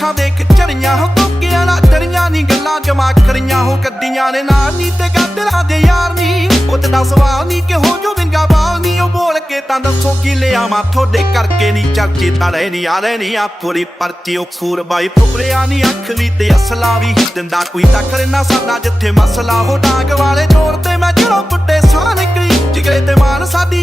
ਅੱਖਾਂ ਨੇ ਚੜੀਆਂ ਹੋ ਤੋਕਿਆਂ ਨਾ ਡਰੀਆਂ ਨੀ, ਗੱਲਾਂ ਜਮਾ ਕਰੀਆਂ ਹੋ ਕੱਡੀਆਂ ਨੇ ਨਾਲ ਨੀ ਤੇ ਗਾਦਰਾਂ ਦੇ ਯਾਰ ਨੀ। ਉੱਤ ਦਾ ਸਵਾਲ ਨੀ ਕਿ ਹੋ ਜੋ ਵਿੰਗਾ ਬਾਲ ਨੀ, ਉਹ ਬੋਲ ਕੇ ਤਾਂ ਦੱਸੋ ਕੀ ਲਿਆਵਾਂ ਤੁਹਾਡੇ ਕਰਕੇ ਨੀ ਚਰਚੇ ਤਾਂ ਰਹਿ ਆ ਰਹੇ ਨੀ ਆ ਪੂਰੀ ਪਰਚੀ, ਉਹ ਖੂਰ ਬਾਈ ਫੁਕਰਿਆ ਨੀ, ਅੱਖ ਵੀ ਤੇ ਅਸਲਾ ਵੀ ਦਿੰਦਾ, ਕੋਈ ਟੱਕਰ ਨਾ ਸਾਡਾ ਜਿੱਥੇ ਮਸਲਾ ਹੋ ਡਾਂਗ ਵਾਲੇ ਜੋੜ ਤੇ ਮੈਂ ਜਦੋਂ ਪੁੱਟੇ ਸਾਹ ਨਿਕਲੀ। ਜਿਗਰੇ ਤੇ ਮਾਨ ਸਾਡੀ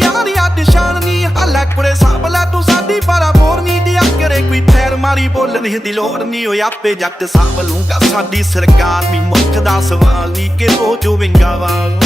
ਯਾਰੀ ਅੱਡ ਸ਼ਾਨ ਨੀ, ਹਾਲਾ ਕੁੜੇ ਸਾਂਭ ਲੈ ਤੂੰ ਸਾਡੀ, ਪਰਾ ਬੋਰ ਨੀ ਦੀ ਕਰੇ ਕੋਈ ਫੈਰ ਮਾਰੀ ਬੋਲਣ ਦੀ ਲੋੜ ਨਹੀਂ ਓਏ ਆਪੇ ਜੱਟ ਸਾਂਭ ਲੂੰਗਾ ਸਾਡੀ ਸਰਕਾਰ ਵੀ ਮੁੱਖ ਦਾ ਸਵਾਲ ਨੀ ਕਿ ਉਹ ਜੋ ਵਿੰਗਾ ਵਾਲ।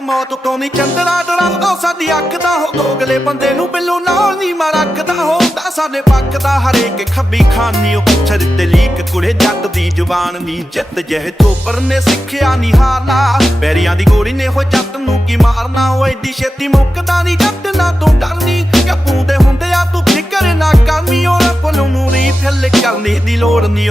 ਨੀ ਮੌਤ ਤੋਂ ਨਹੀਂ ਚੰਦਰਾ ਡਰਾਉਂਦਾ ਸਾਡੀ ਅੱਖ ਦਾ ਹੋ ਦੋਗਲੇ ਬੰਦੇ ਨੂੰ ਬਿੱਲੂ ਨਾਲ ਨਹੀਂ ਮਰਕਦਾ ਹੁੰਦਾ। ਸਾਡੇ ਪੱਕ ਦਾ ਹਰੇਕ ਖੱਬੀ ਖਾਨੀ, ਉਹ ਪੱਥਰ ਤੇ ਲੀਕ ਕੁੜੇ ਜੱਟ ਦੀ ਜ਼ੁਬਾਨ ਨਹੀਂ ਜਿੱਤ ਜਿਹੇ ਚੋਪਰ ਨੇ ਸਿੱਖਿਆ ਨਹੀਂ ਹਾਰਨਾ। ਪੈਰੀਆਂ ਦੀ ਗੋਲੀ ਨੇ ਹੋ ਜੱਟ ਨੂੰ ਕੀ ਮਾਰਨਾ? ਉਹ ਐਡੀ ਛੇਤੀ ਮੁੱਕਦਾ ਨਹੀਂ ਜੱਟ ਨਾ ਤੂੰ ਡਰਨੀ। ਕੱਪੂ ਦੇ ਹੁੰਦੇ ਆ ਤੂੰ ਫਿਕਰ ਨਾ ਕਰਨੀ, ਉਹ ਰੱਬ ਨੂੰ ਰੀ ਫਿਲ ਕਰਨੀ ਦੀ ਲੋੜ ਨਹੀਂ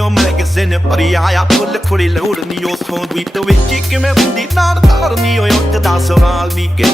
ਉਹ ਮੈਂ ਕਿਸੇ ਨੇ ਪਰੀ ਆਇਆ, ਫੁੱਲ ਖੁੜੀ ਲੋੜ ਨਹੀਂ ਉਹ ਸੋਂ ਵੀ ਤੇ ਵਿੱਚ ਕਿਵੇਂ ਹੁੰਦੀ ਨਾੜ ਧਾਰਨੀ ਓਏ ਉੱਠਦਾ ਸਵਾਲ ਨਹੀਂ ਕਿ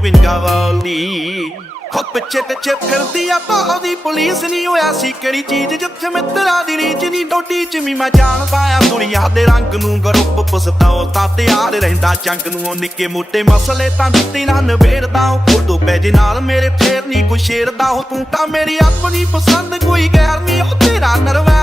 ਬਿਨ ਗਵਾਲੀ ਖੁਦ ਪਿੱਛੇ ਪਿੱਛੇ ਫਿਰਦੀ ਆ ਭਾਉਦੀ ਪੁਲਿਸ ਨਹੀਂ ਹੋਇਆ ਸੀ ਕਿਹੜੀ ਚੀਜ਼ ਜਿੱਥੇ ਮਿੱਤਰਾਂ ਦੀ ਰੀਚ ਨਹੀਂ ਡੋਡੀ ਚ ਵੀ ਮੈਂ ਜਾਣਦਾ ਆ ਦੁਨੀਆ ਦੇ ਰੰਗ ਨੂੰ ਗਰੁੱਪ ਪਸਤਾਓ ਤਾਂ ਤਿਆਰ ਰਹਿੰਦਾ। ਚੰਗ ਨੂੰ ਉਹ ਨਿੱਕੇ ਮੋਟੇ ਮਸਲੇ ਤਾਂ ਦਿੱਤੀ ਨਾ ਨਵੇੜਦਾ ਉਹ ਫੋਟੋ ਪੈਜ ਨਾਲ ਮੇਰੇ ਫੇਰ ਨਹੀਂ ਕੋਈ ਸ਼ੇਰਦਾ ਉਹ ਤੂੰ ਤਾਂ ਮੇਰੀ ਆਪਣੀ ਪਸੰਦ, ਕੋਈ ਗੈਰ ਨਹੀਂ ਉਹ ਤੇਰਾ ਨਰਵੈਰ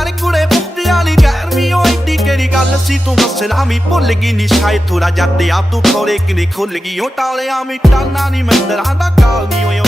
ਸੀ ਤੂੰ ਮਸਲਾ ਵੀ ਭੁੱਲ ਗਈ ਨਹੀਂ ਸ਼ਾਇਦ ਥੋੜਾ ਜੱਟ ਆਪ ਤੂੰ ਖੋਰੇ ਕਿਨੇ ਖੁੱਲ ਗਈ ਓ ਟਾਲਿਆ ਵੀ ਟਾਨਾ ਨਹੀਂ ਮੰਦਰਾਂ ਦਾ ਕਾਲ ਨੀ ਓਏ